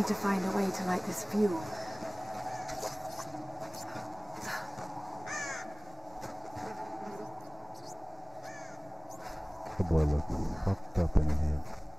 need to find a way to light this fuel. The boy looking fucked up in here.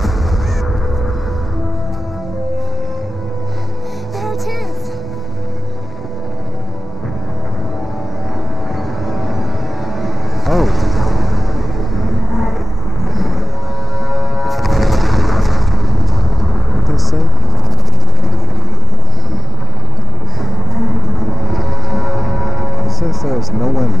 no one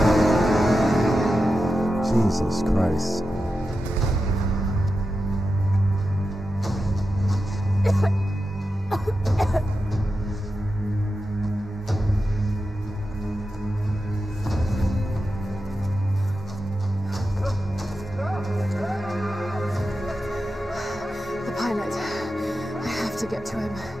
get to him.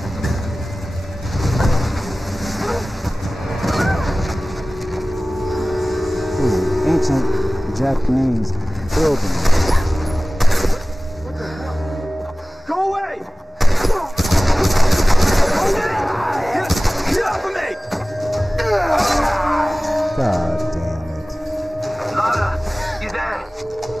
He's there.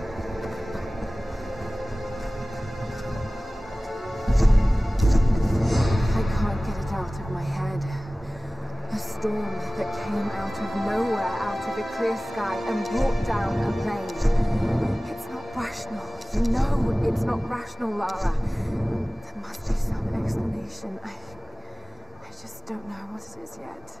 Just what it is yet.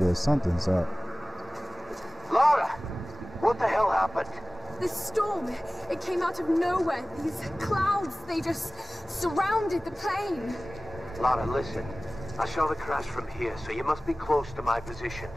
There's something's up. Lara! What the hell happened? This storm, it came out of nowhere. These clouds, they just surrounded the plane. Lara, listen. I saw the crash from here, so you must be close to my position.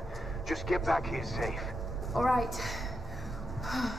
Just get back here safe. All right.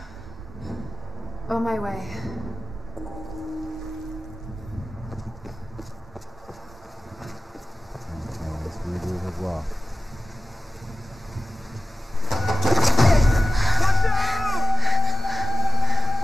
On my way. Okay, let's redo the block.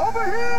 Over here!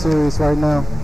Serious right now?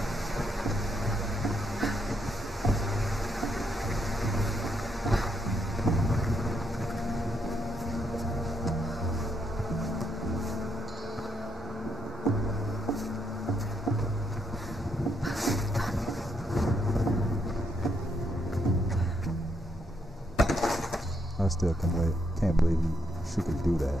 Still can't can't believe she could do that.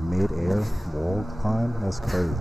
Mid-air wall climb? That's crazy.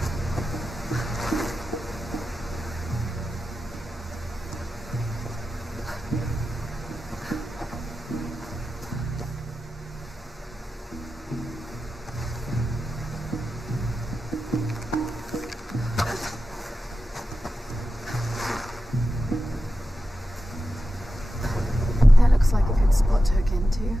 Looks like a good spot to hook into.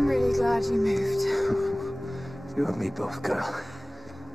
I'm really glad you moved. You and me both, girl.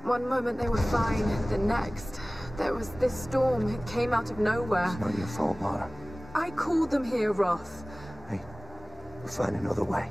One moment they were fine, the next, there was this storm. It came out of nowhere. It's Not your fault, Lara. I called them here, Roth. Hey, we'll find another way.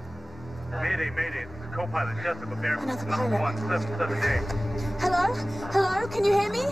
Mayday, mayday. This is co-pilot Jessica Bear. Another pilot. One, seven, seven, eight. Hello? Hello? Can you hear me?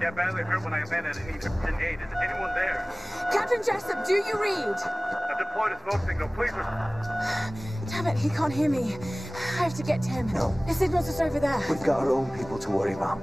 Yeah, badly hurt when I abandoned and needed urgent aid. Is anyone there? Captain Jessup, do you read? I've deployed a smoke signal. Please respond. Damn it, he can't hear me. I have to get to him. No. The signal's just over there. We've got our own people to worry about.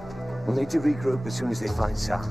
We'll need to regroup as soon as they find Sam.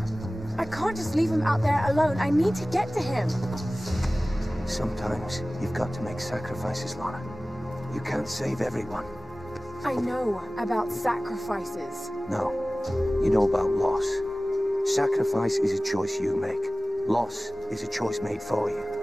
I can't just leave him out there alone. I need to get to him. Sometimes you've got to make sacrifices, Lara. You can't save everyone. I know about sacrifices. No, you know about loss. Sacrifice is a choice you make. Loss is a choice made for you.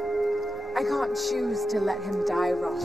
I can't choose to let him die, Roth.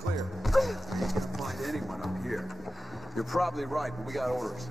Clear. Here. You're probably right, but we got orders.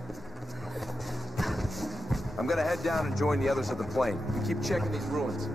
I'm gonna head down and join the others at the plane. We keep checking these ruins.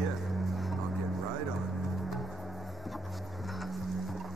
Yeah, I'll get right on.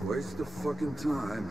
Waste of fucking time.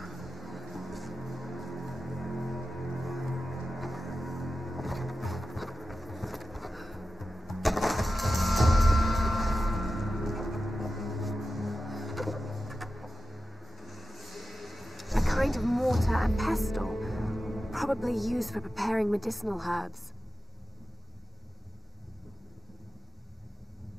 Preparing medicinal herbs.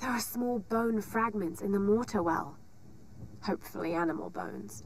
There are small bone fragments in the mortar well. Hopefully animal bones.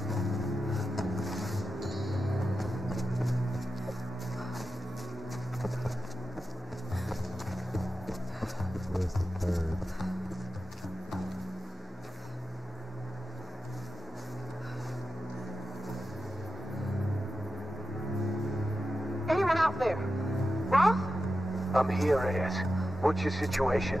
I'm here, Reyes. What's your situation?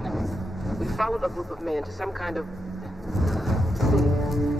We followed a group of men to some kind of city.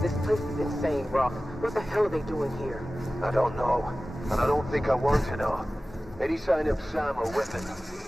This place is insane, Roth. What the hell are they doing here? I don't know. And I don't think I want to know. Any sign of Sam or Whitman?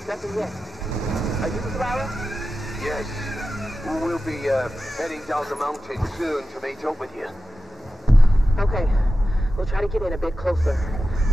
Nothing yet. Are you with Lara? Yes. We'll be uh, heading down the mountain soon to meet up with you. Okay. We'll try to get in a bit closer.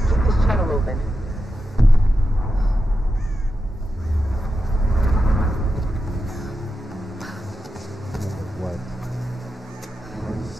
Keep this channel open.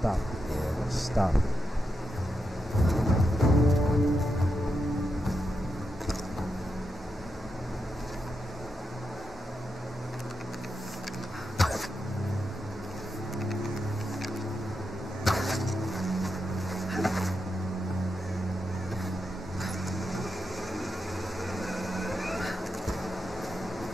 Stop boy. Stop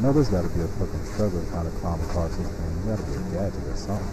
know there's gotta be a fucking struggle trying to climb across this thing. There gotta be a gadget or something.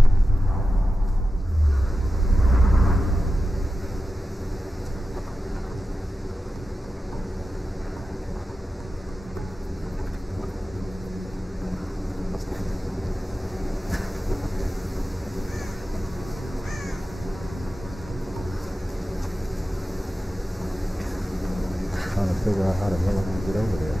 Trying to figure out how the hell I'm gonna get over there.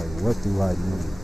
Like, what do I need?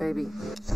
Baby.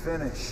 Finish.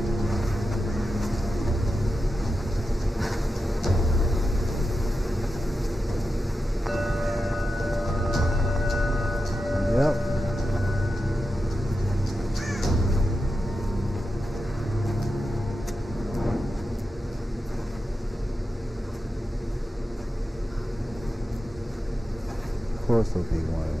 Course there'll be one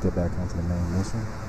get back onto the main mission.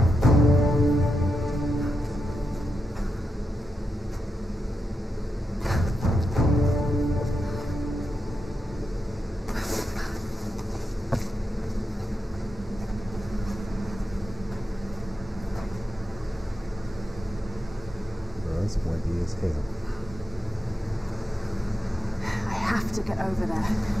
I have to get over there.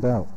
Let's out.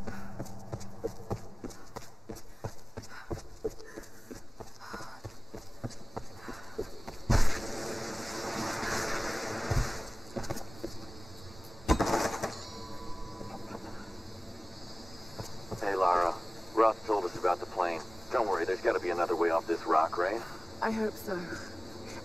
Hey, Lara. Roth told us about the plane. Don't worry, there's got to be another way off this rock, right? I hope so.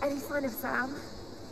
Any sign of Sam?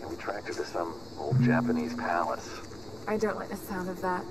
Yeah, we tracked her to some old Japanese palace. I don't like the sound of that.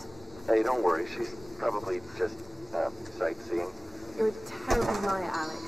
Hey, don't worry. She's probably just uh, sightseeing. You're a terrible liar, Alex.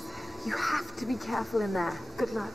You have to be careful in there. Good luck.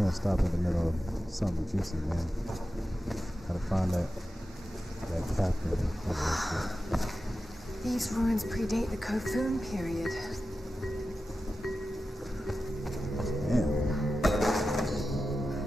Can't stop in the middle of something juicy, man. Gotta find that that captain. Whatever it is. These ruins predate the Kofun period. Damn.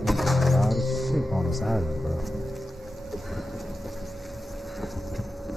A lot of shit on this island, bro.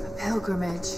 A pilgrimage.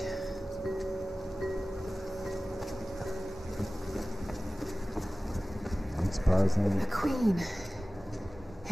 Ain't surprising. A queen.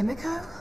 Himiko?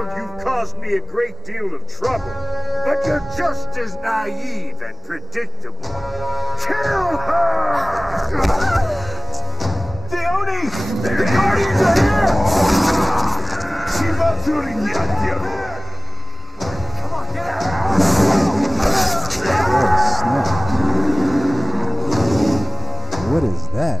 What is that?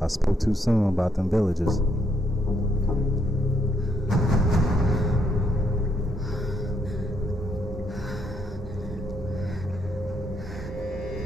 I spoke too soon about them villages.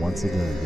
Once again,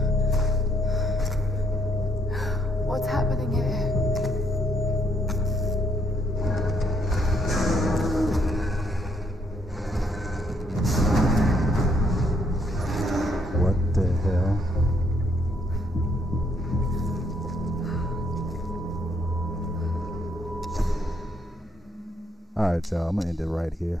Alright, y'all, I'm gonna end it right here.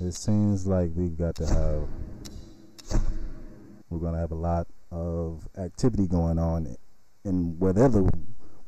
It seems like we've got to have, we're gonna have a lot of activity going on in whatever,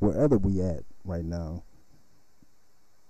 wherever we at right now.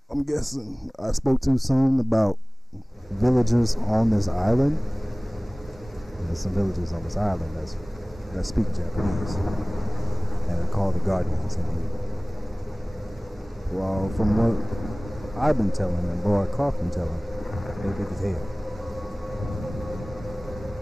I'm guessing I spoke too soon about villagers on this island. There's some villagers on this island that's, that speak Japanese. And they're called the Guardians. And well, from what I've been telling and Laura Clark been telling, they big as hell.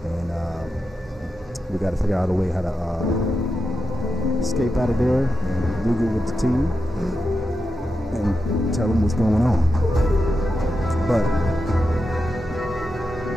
And um, we got to figure out a way how to uh, escape out of there and it with the team. and tell them what's going on. But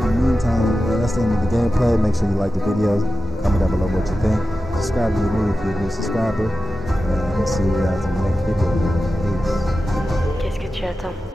in the meantime, yeah, that's the end of the gameplay. Make sure you like the video. Comment down below what you think. Subscribe if you're new if you're a new subscriber. And we'll see you guys in the next video. Peace. किया था